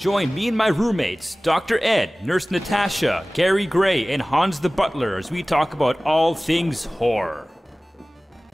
Join me and my roommates, Dr. Ed, Nurse Natasha, Gary Gray, and Hans the Butler as we talk about all things horror.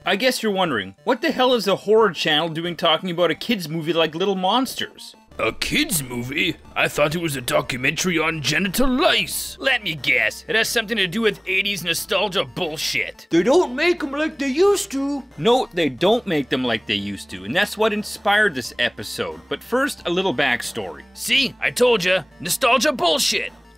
I guess you're wondering, what the hell is a horror channel doing talking about a kids movie like Little Monsters? A kids movie? I thought it was a documentary on genital lice. Let me guess. It has something to do with 80s nostalgia bullshit. They don't make them like they used to. No, they don't make them like they used to, and that's what inspired this episode. But first, a little backstory. See, I told you, nostalgia bullshit.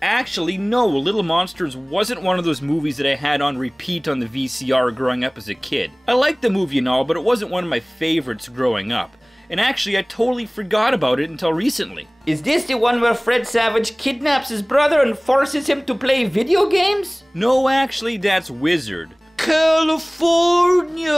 Actually, no, Little Monsters wasn't one of those movies that I had on repeat on the VCR growing up as a kid. I liked the movie and all, but it wasn't one of my favorites growing up and actually I totally forgot about it until recently. Is this the one where Fred Savage kidnaps his brother and forces him to play video games? No, actually, that's Wizard. California!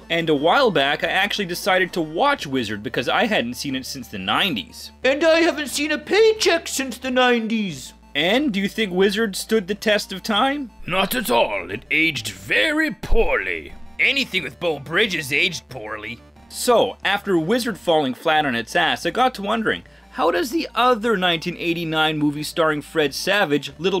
And a while back, I actually decided to watch Wizard because I hadn't seen it since the 90s. And I haven't seen a paycheck since the 90s. And do you think Wizard stood the test of time? Not at all. It aged very poorly. Anything with Beau Bridges aged poorly. So, after Wizard falling flat on its ass, I got to wondering, how does the other 1989 movie starring Fred Savage, Little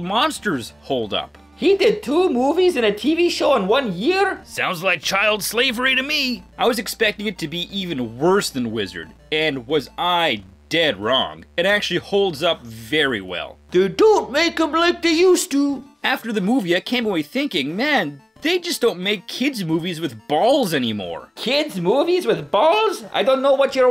Monsters, hold up? He did two movies and a TV show in one year? Sounds like child slavery to me. I was expecting it to be even worse than Wizard, and was I dead wrong. It actually holds up very well. They don't make them like they used to. After the movie, I came away thinking, man, they just don't make kids movies with balls anymore. Kids movies with balls? I don't know what you're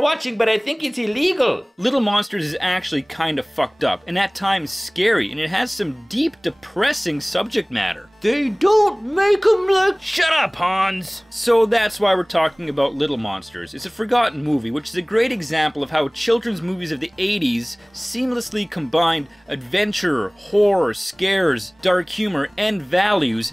watching, but I think it's illegal. Little Monsters is actually kind of fucked up, and at times scary, and it has some deep, depressing subject matter. They don't make them like. Shut up, Hans! So that's why we're talking about Little Monsters. It's a forgotten movie, which is a great example of how children's movies of the 80s seamlessly combined adventure, horror, scares, dark humor, and values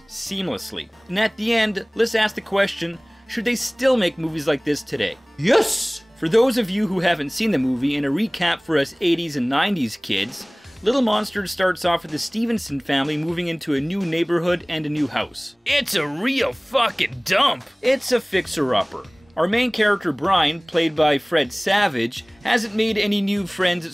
seamlessly. And at the end, let's ask the question should they still make movies like this today? Yes! For those of you who haven't seen the movie, in a recap for us 80s and 90s kids, Little Monsters starts off with the Stevenson family moving into a new neighborhood and a new house. It's a real fucking dump! It's a fixer-upper. Our main character, Brian, played by Fred Savage, hasn't made any new friends at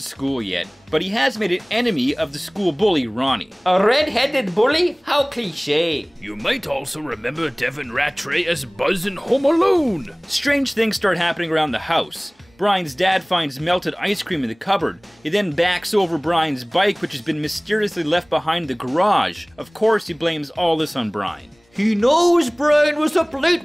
school yet, but he has made an enemy of the school bully, Ronnie. A red-headed bully? How cliche. You might also remember Devin Ratray as Buzz in Home Alone. Strange things start happening around the house. Brian's dad finds melted ice cream in the cupboard. He then backs over Brian's bike, which has been mysteriously left behind the garage. Of course, he blames all this on Brian. He knows Brian was up late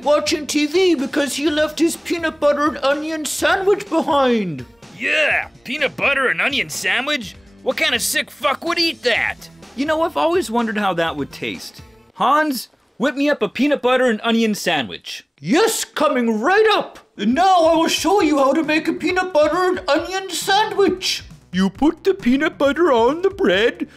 watching TV because he left his peanut butter and onion sandwich behind. Yeah, peanut butter and onion sandwich? What kind of sick fuck would eat that? You know, I've always wondered how that would taste. Hans, whip me up a peanut butter and onion sandwich. Yes, coming right up. And now I will show you how to make a peanut butter and onion sandwich. You put the peanut butter on the bread,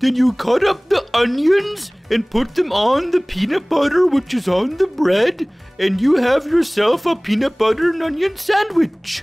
then you cut up the onions and put them on the peanut butter which is on the bread, and you have yourself a peanut butter and onion sandwich.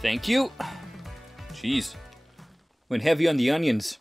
Thank you. Jeez. Went heavy on the onions.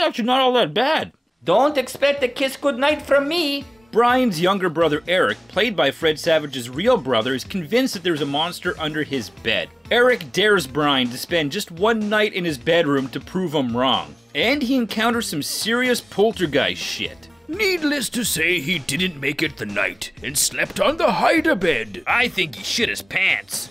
Actually not all that bad. Don't expect a kiss goodnight from me. Brian's younger brother Eric, played by Fred Savage's real brother, is convinced that there's a monster under his bed. Eric dares Brian to spend just one night in his bedroom to prove him wrong. And he encounters some serious poltergeist shit. Needless to say, he didn't make it the night and slept on the hide-a-bed. I think he shit his pants.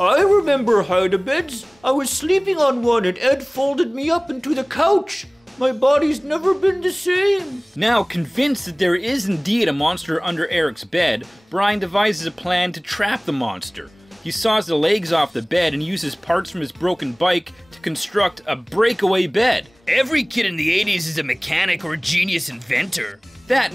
I remember hide-a-beds. I was sleeping on one and Ed folded me up into the couch. My body's never been the same. Now, convinced that there is indeed a monster under Eric's bed, Brian devises a plan to trap the monster. He saws the legs off the bed and uses parts from his broken bike to construct a breakaway bed. Every kid in the 80s is a mechanic or a genius inventor. That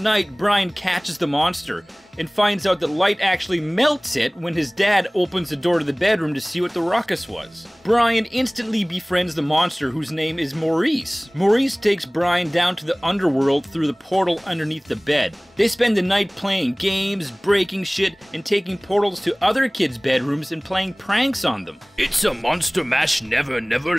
night, Brian catches the monster and finds out that Light actually melts it when his dad opens the door to the bedroom to see what the ruckus was. Brian instantly befriends the monster whose name is Maurice. Maurice takes Brian down to the underworld through the portal underneath the bed. They spend the night playing games, breaking shit, and taking portals to other kids' bedrooms and playing pranks on them. It's a Monster Mash Never Never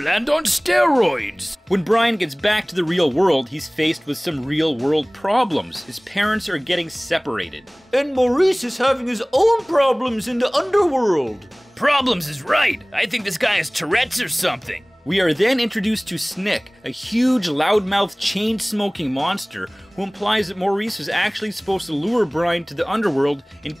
Land on steroids. When Brian gets back to the real world, he's faced with some real world problems. His parents are getting separated. And Maurice is having his own problems in the underworld. Problems is right. I think this guy has Tourette's or something. We are then introduced to Snick, a huge, loudmouth, chain smoking monster who implies that Maurice was actually supposed to lure Brian to the underworld and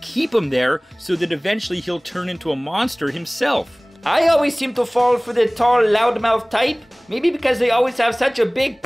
keep him there so that eventually he'll turn into a monster himself. I always seem to fall for the tall, loudmouth type. Maybe because they always have such a big.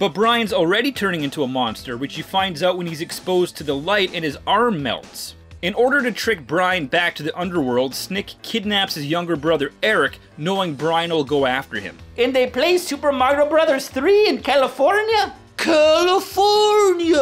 But Brian's already turning into a monster, which he finds out when he's exposed to the light and his arm melts. In order to trick Brian back to the underworld, Snick kidnaps his younger brother Eric, knowing Brian will go after him. And they play Super Mario Brothers 3 in California? California!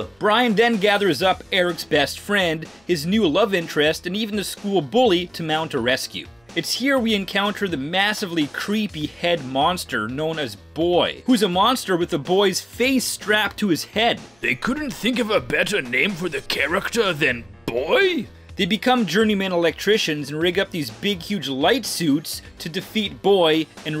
Brian then gathers up Eric's best friend, his new love interest, and even the school bully to mount a rescue. It's here we encounter the massively creepy head monster known as Boy, who's a monster with the boy's face strapped to his head. They couldn't think of a better name for the character than Boy? They become journeyman electricians and rig up these big, huge light suits to defeat Boy and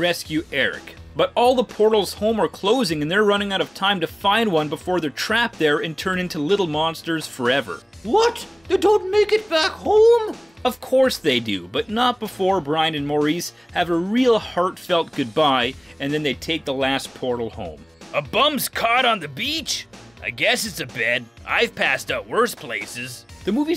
rescue Eric. But all the portals home are closing and they're running out of time to find one before they're trapped there and turn into little monsters forever. What? They don't make it back home? Of course they do, but not before Brian and Maurice have a real heartfelt goodbye and then they take the last portal home. A bum's caught on the beach? I guess it's a bed. I've passed out worse places. The movie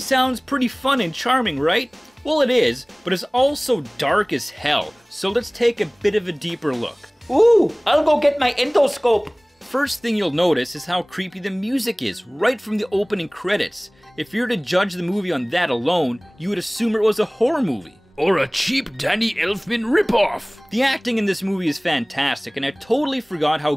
sounds pretty fun and charming, right? Well, it is, but it's also dark as hell, so let's take a bit of a deeper look. Ooh, I'll go get my endoscope. First thing you'll notice is how creepy the music is right from the opening credits. If you're to judge the movie on that alone, you would assume it was a horror movie. Or a cheap Danny Elfman ripoff? The acting in this movie is fantastic, and I totally forgot how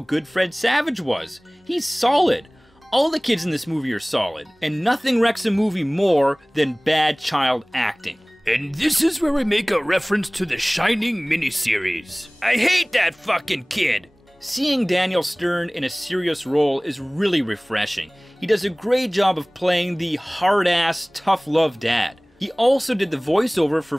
good Fred Savage was. He's solid. All the kids in this movie are solid, and nothing wrecks a movie more than bad child acting. And this is where we make a reference to the Shining miniseries. I hate that fucking kid. Seeing Daniel Stern in a serious role is really refreshing. He does a great job of playing the hard ass, tough love dad. He also did the voiceover for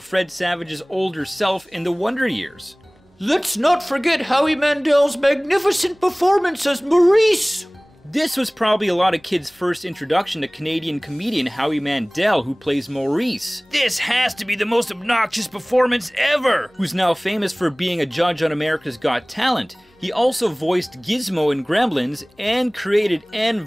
Fred Savage's older self in the Wonder Years. Let's not forget Howie Mandel's magnificent performance as Maurice. This was probably a lot of kids' first introduction to Canadian comedian Howie Mandel, who plays Maurice, This has to be the most obnoxious performance ever. who's now famous for being a judge on America's Got Talent. He also voiced Gizmo in Gremlins and created and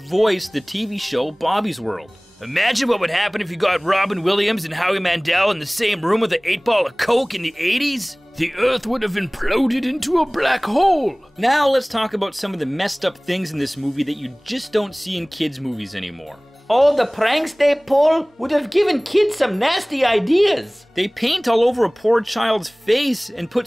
voiced the TV show Bobby's World. Imagine what would happen if you got Robin Williams and Howie Mandel in the same room with an eight ball of coke in the 80s. The Earth would have imploded into a black hole. Now let's talk about some of the messed up things in this movie that you just don't see in kids' movies anymore. All the pranks they pull would have given kids some nasty ideas. They paint all over a poor child's face and put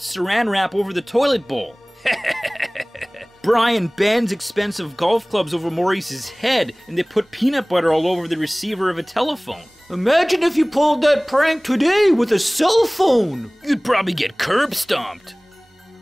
saran wrap over the toilet bowl. Brian bends expensive golf clubs over Maurice's head, and they put peanut butter all over the receiver of a telephone. Imagine if you pulled that prank today with a cell phone. You'd probably get curb stomped.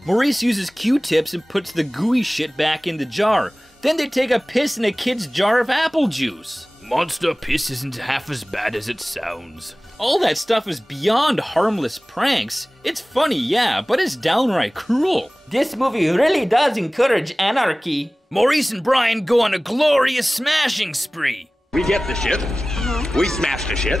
Maurice uses Q-tips and puts the gooey shit back in the jar. Then they take a piss in a kid's jar of apple juice. Monster piss isn't half as bad as it sounds. All that stuff is beyond harmless pranks. It's funny, yeah, but it's downright cruel. This movie really does encourage anarchy. Maurice and Brian go on a glorious smashing spree. We get the shit, uh-huh. we smash the shit,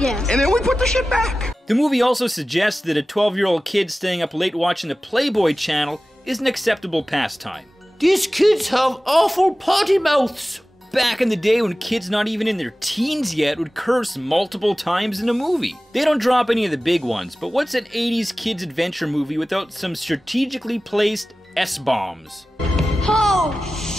Yes. and then we put the shit back. The movie also suggests that a 12 year old kid staying up late watching the Playboy channel is an acceptable pastime. These kids have awful potty mouths. Back in the day when kids not even in their teens yet would curse multiple times in a movie. They don't drop any of the big ones, but what's an 80s kids adventure movie without some strategically placed S bombs? Oh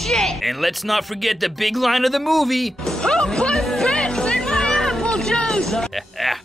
shit! And let's not forget the big line of the movie. Who put piss in my apple juice?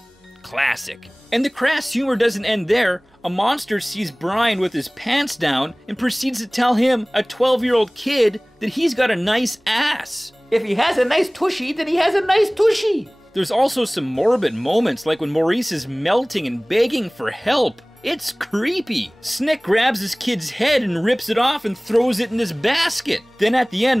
Classic. And the crass humor doesn't end there. A monster sees Brian with his pants down and proceeds to tell him, a 12 year old kid, that he's got a nice ass. If he has a nice tushy, then he has a nice tushy. There's also some morbid moments, like when Maurice is melting and begging for help. It's creepy. Snick grabs his kid's head and rips it off and throws it in his basket. Then at the end,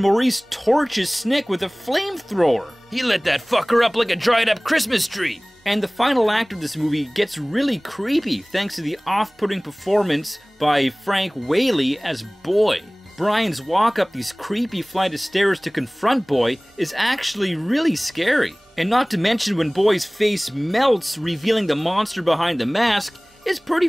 Maurice torches Snick with a flamethrower. He lit that fucker up like a dried up Christmas tree. And the final act of this movie gets really creepy thanks to the off putting performance by Frank Whaley as Boy. Brian's walk up these creepy flight of stairs to confront Boy is actually really scary. And not to mention when Boy's face melts, revealing the monster behind the mask, is pretty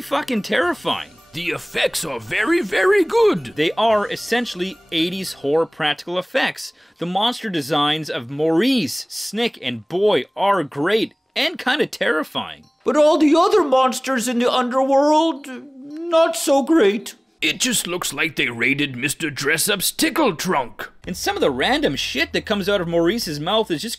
fucking terrifying. The effects are very, very good. They are essentially 80s horror practical effects. The monster designs of Maurice, Snick, and Boy are great and kind of terrifying. But all the other monsters in the underworld, not so great. It just looks like they raided Mr. Dressup's tickle trunk. And some of the random shit that comes out of Maurice's mouth is just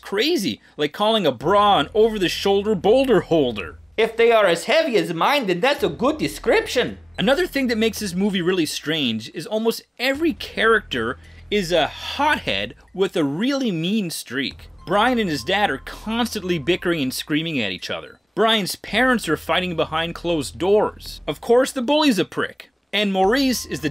crazy, like calling a bra an over the shoulder boulder holder. If they are as heavy as mine, then that's a good description. Another thing that makes this movie really strange is almost every character is a hothead with a really mean streak. Brian and his dad are constantly bickering and screaming at each other. Brian's parents are fighting behind closed doors. Of course, the bully's a prick. And Maurice is the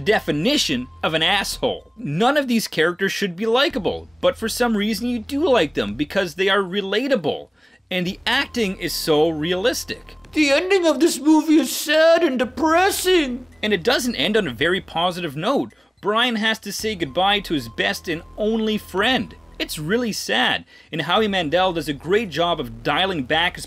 definition of an asshole. None of these characters should be likable, but for some reason you do like them because they are relatable. And the acting is so realistic. The ending of this movie is sad and depressing. And it doesn't end on a very positive note. Brian has to say goodbye to his best and only friend. It's really sad, and Howie Mandel does a great job of dialing back his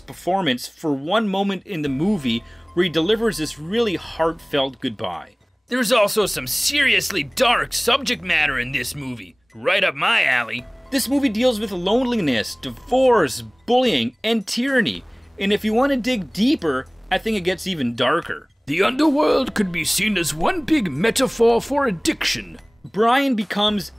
performance for one moment in the movie where he delivers this really heartfelt goodbye. There's also some seriously dark subject matter in this movie. Right up my alley. This movie deals with loneliness, divorce, bullying, and tyranny. And if you want to dig deeper, I think it gets even darker. The underworld could be seen as one big metaphor for addiction. Brian becomes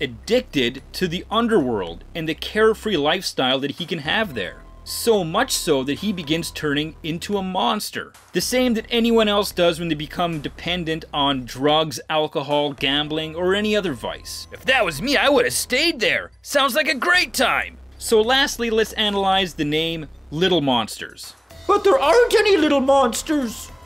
addicted to the underworld and the carefree lifestyle that he can have there. So much so that he begins turning into a monster. The same that anyone else does when they become dependent on drugs, alcohol, gambling, or any other vice. If that was me, I would have stayed there. Sounds like a great time. So, lastly, let's analyze the name Little Monsters. But there aren't any little monsters.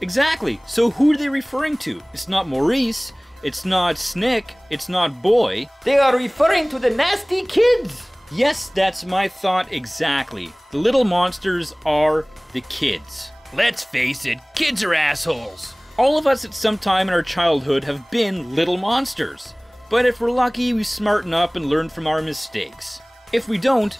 Exactly. So, who are they referring to? It's not Maurice, it's not Snick, it's not Boy. They are referring to the nasty kids. Yes, that's my thought exactly. The little monsters are the kids. Let's face it, kids are assholes. All of us at some time in our childhood have been little monsters. But if we're lucky, we smarten up and learn from our mistakes. If we don't,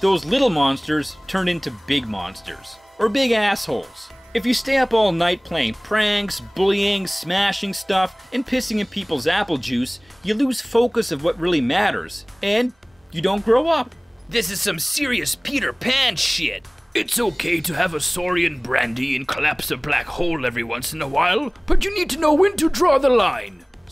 those little monsters turn into big monsters. Or big assholes. If you stay up all night playing pranks, bullying, smashing stuff, and pissing in people's apple juice, you lose focus of what really matters, and you don't grow up. This is some serious Peter Pan shit. It's okay to have a Saurian brandy and collapse a black hole every once in a while, but you need to know when to draw the line.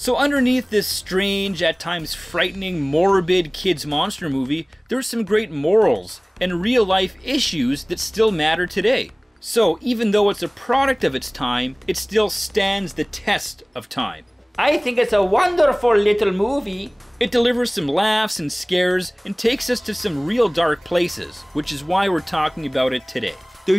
So, underneath this strange, at times frightening, morbid kids' monster movie, there's some great morals and real life issues that still matter today. So, even though it's a product of its time, it still stands the test of time. I think it's a wonderful little movie. It delivers some laughs and scares and takes us to some real dark places, which is why we're talking about it today. They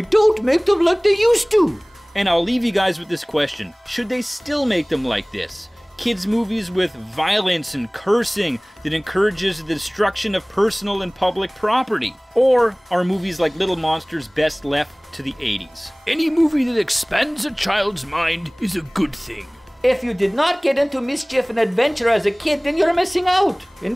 don't make them like they used to. And I'll leave you guys with this question Should they still make them like this? Kids' movies with violence and cursing that encourages the destruction of personal and public property? Or are movies like Little Monsters best left to the 80s? Any movie that expands a child's mind is a good thing. If you did not get into mischief and adventure as a kid, then you're missing out. And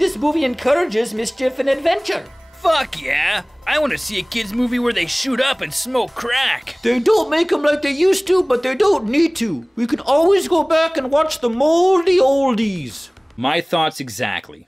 this movie encourages mischief and adventure. Fuck yeah! I want to see a kids movie where they shoot up and smoke crack. They don't make them like they used to, but they don't need to. We can always go back and watch the moldy oldies. My thoughts exactly.